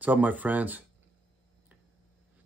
What's up, my friends?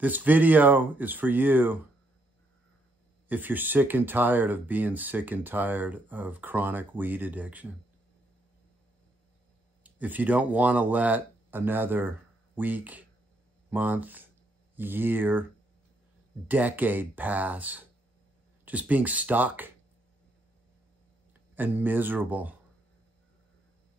This video is for you if you're sick and tired of being sick and tired of chronic weed addiction. If you don't want to let another week, month, year, decade pass just being stuck and miserable.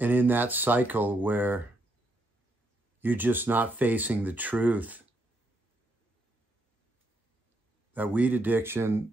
And in that cycle where you're just not facing the truth. That weed addiction,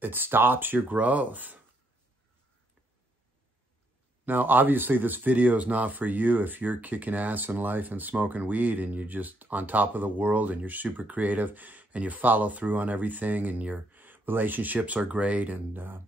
it stops your growth. Now, obviously, this video is not for you if you're kicking ass in life and smoking weed and you're just on top of the world and you're super creative and you follow through on everything and your relationships are great and uh,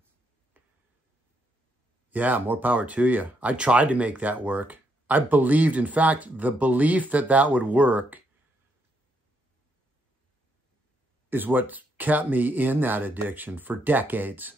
yeah, more power to you. I tried to make that work. I believed, in fact, the belief that that would work is what kept me in that addiction for decades.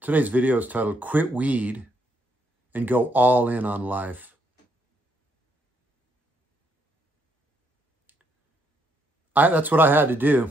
Today's video is titled Quit Weed and Go All In on Life. I, that's what I had to do.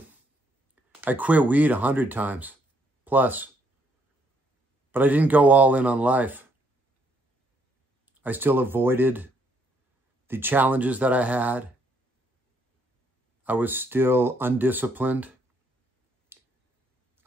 I quit weed a hundred times plus. But I didn't go all in on life. I still avoided the challenges that I had. I was still undisciplined.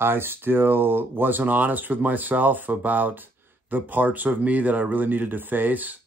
I still wasn't honest with myself about the parts of me that I really needed to face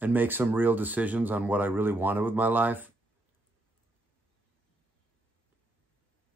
and make some real decisions on what I really wanted with my life.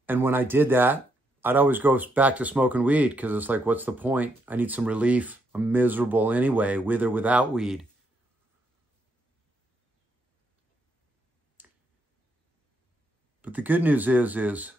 And when I did that, I'd always go back to smoking weed because it's like, what's the point? I need some relief. I'm miserable anyway, with or without weed. But the good news is, is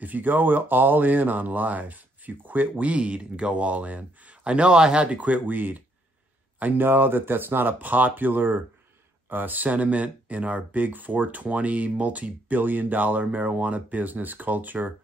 if you go all in on life, if you quit weed and go all in, I know I had to quit weed. I know that that's not a popular uh, sentiment in our big 420 multi-billion dollar marijuana business culture.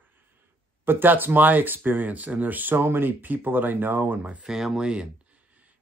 But that's my experience. And there's so many people that I know in my family and,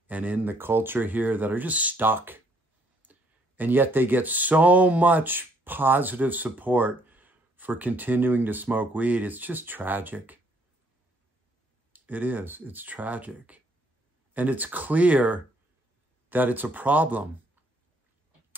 and in the culture here that are just stuck. And yet they get so much positive support for continuing to smoke weed. It's just tragic. It is. It's tragic. And it's clear that it's a problem.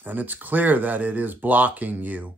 And it's clear that it is blocking you.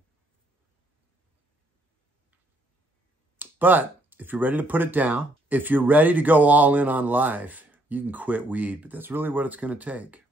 But if you're ready to put it down, if you're ready to go all in on life, you can quit weed, but that's really what it's going to take.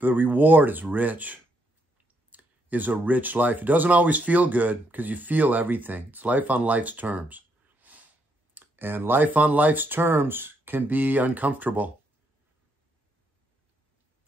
The reward is rich, is a rich life. It doesn't always feel good because you feel everything. It's life on life's terms. And life on life's terms can be uncomfortable.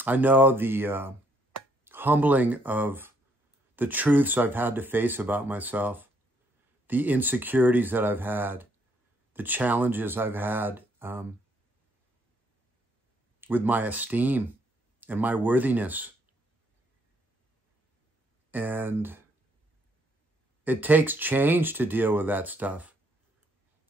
I know the uh, humbling of the truths I've had to face about myself the insecurities that I've had, the challenges I've had um, with my esteem and my worthiness. And it takes change to deal with that stuff.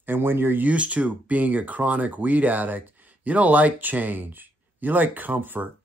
And when you're used to being a chronic weed addict, you don't like change. You like comfort.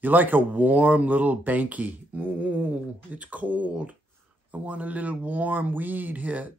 You like a warm little banky. Ooh, it's cold. I want a little warm weed hit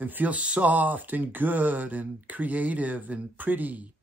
and feel soft and good and creative and pretty.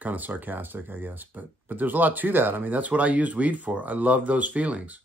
Kind of sarcastic, I guess, but but there's a lot to that. I mean, that's what I used weed for. I love those feelings.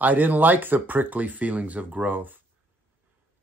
I didn't like the prickly feelings of growth,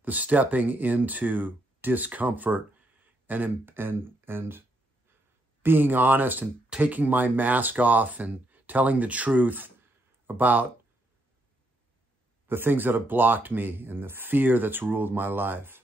the stepping into discomfort and and and being honest and taking my mask off and telling the truth about the things that have blocked me and the fear that's ruled my life.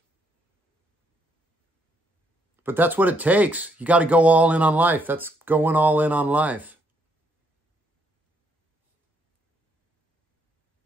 But that's what it takes. You got to go all in on life. That's going all in on life.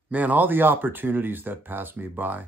Man, all the opportunities that passed me by.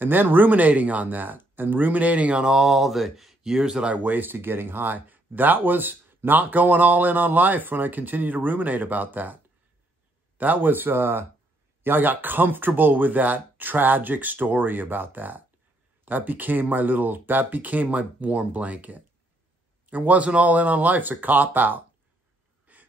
And then ruminating on that and ruminating on all the years that I wasted getting high. That was not going all in on life when I continued to ruminate about that that was, uh, yeah, I got comfortable with that tragic story about that. That became my little, that became my warm blanket. It wasn't all in on life. It's a cop out.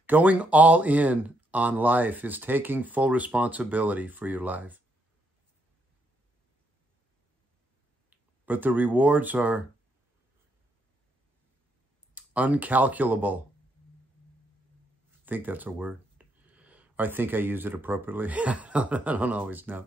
Going all in on life is taking full responsibility for your life. But the rewards are uncalculable. I think that's a word. I think I use it appropriately. I don't always know.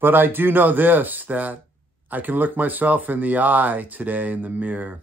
But I do know this, that I can look myself in the eye today in the mirror.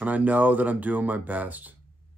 And I know that I'm doing my best.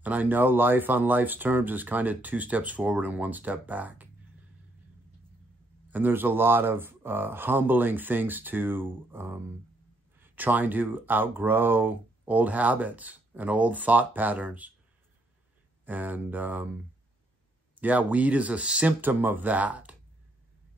And I know life on life's terms is kind of two steps forward and one step back. And there's a lot of uh, humbling things to um, trying to outgrow old habits and old thought patterns. And um, yeah, weed is a symptom of that.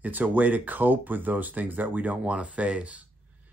It's a way to cope with those things that we don't want to face.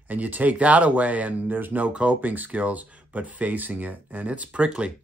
And you take that away and there's no coping skills but facing it. And it's prickly.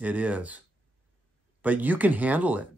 It is. But you can handle it.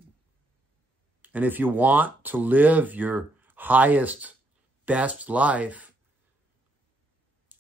And if you want to live your highest, best life,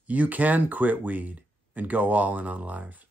you can quit weed and go all in on life.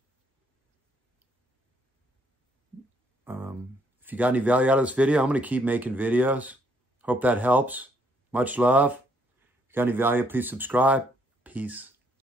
Um, if you got any value out of this video, I'm going to keep making videos. Hope that helps. Much love. If you got any value, please subscribe. Peace.